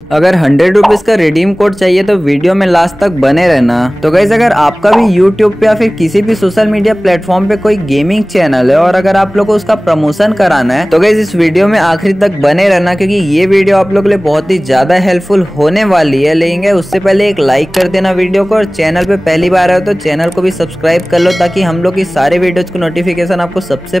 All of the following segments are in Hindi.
अगर हंड्रेड रुपीज़ का रिडीम कोड चाहिए तो वीडियो में लास्ट तक बने रहना। तो गैस अगर आपका भी यूट्यूब पे या फिर किसी भी सोशल मीडिया प्लेटफॉर्म पे कोई गेमिंग चैनल है और अगर आप लोग को उसका प्रमोशन कराना है तो गैस इस वीडियो में आखिरी तक बने रहना क्योंकि ये वीडियो आप लोग के लिए बहुत ही ज़्यादा हेल्पफुल होने वाली है। लेकिन उससे पहले एक लाइक कर देना वीडियो को और चैनल पे पहली बार आए तो चैनल को भी सब्सक्राइब कर लो ताकि हम लोग की सारे वीडियोज़ को नोटिफिकेशन आपको सबसे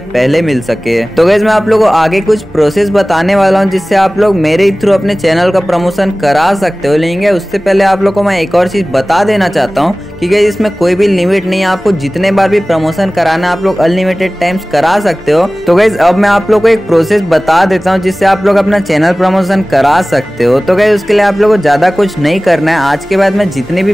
पहले मिल सके। तो गैस मैं आप लोग को आगे कुछ प्रोसेस बताने वाला हूँ जिससे आप लोग मेरे थ्रू अपने चैनल का प्रमोशन करा सकते सकते हो लेंगे। उससे पहले आप लोग को मैं एक और चीज़ बता देना चाहता हूँ। कि गई इसमें कोई भी लिमिट नहीं है आपको जितने बार भी प्रमोशन कराना आप लोग अनलिमिटेड टाइम्स करा सकते हो। तो गई अब मैं आप लोग को एक प्रोसेस बता देता हूँ, जिससे आप लोग अपना चैनल प्रमोशन करा सकते हो। तो गई उसके लिए आप लोग को ज़्यादा कुछ नहीं करना है। आज के बाद मैं जितने भी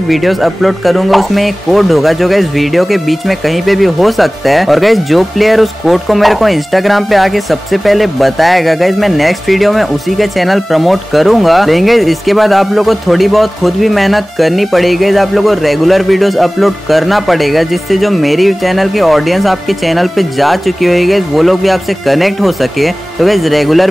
वीडियोस अपलोड करूँगा, उसमें एक कोड होगा, जो गई वीडियो के बीच में कहीं पे भी हो सकता है। और गई जो प्लेयर उस कोड को मेरे को इंस्टाग्राम पे आके सबसे पहले बताएगा गई मैं नेक्स्ट वीडियो में उसी का चैनल प्रमोट करूँगा। लेंगे इसके बाद आप लोग को थोड़ी बहुत खुद भी मेहनत करनी पड़ेगी। आप लोग को रेगुलर वीडियोस अपलोड करना पड़ेगा, जिससे जो मेरी चैनल के ऑडियंस आपके चैनल पे जा चुकी होगी वो लोग भी आपसे कनेक्ट हो सके। तो गैस रेगुलर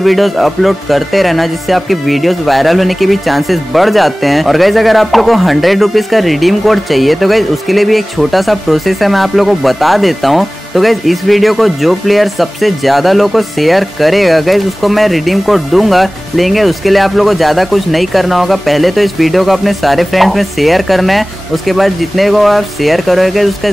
वीडियोस अपलोड करते रहना, जिससे आपके वीडियोस वायरल होने के भी चांसेस बढ़ जाते हैं। और गैस अगर आप लोग को हंड्रेड रुपीज़ का रिडीम कोड चाहिए तो गैस उसके लिए भी एक छोटा सा प्रोसेस है, मैं आप लोग को बता देता हूँ। तो गैस इस वीडियो को जो प्लेयर सबसे ज़्यादा लोग को शेयर करेगा गैस उसको मैं रिडीम कोड दूँगा। लेंगे, उसके लिए आप लोगों को ज़्यादा कुछ नहीं करना होगा। पहले तो इस वीडियो को अपने सारे फ्रेंड्स में शेयर करना है। उसके बाद जितने को आप शेयर करोगे उसका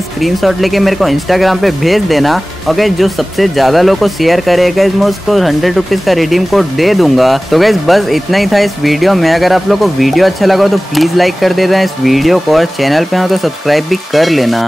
स्क्रीनशॉट लेके मेरे को इंस्टाग्राम पे भेज देना। और गैस जो सबसे ज़्यादा लोग को शेयर करेगा मैं उसको हंड्रेड रुपीज़ का रिडीम कोड दे दूँगा। तो गैस बस इतना ही था इस वीडियो में। अगर आप लोग को वीडियो अच्छा लगा तो प्लीज़ लाइक कर देना। इस वीडियो को और चैनल पे हो तो सब्सक्राइब भी कर लेना।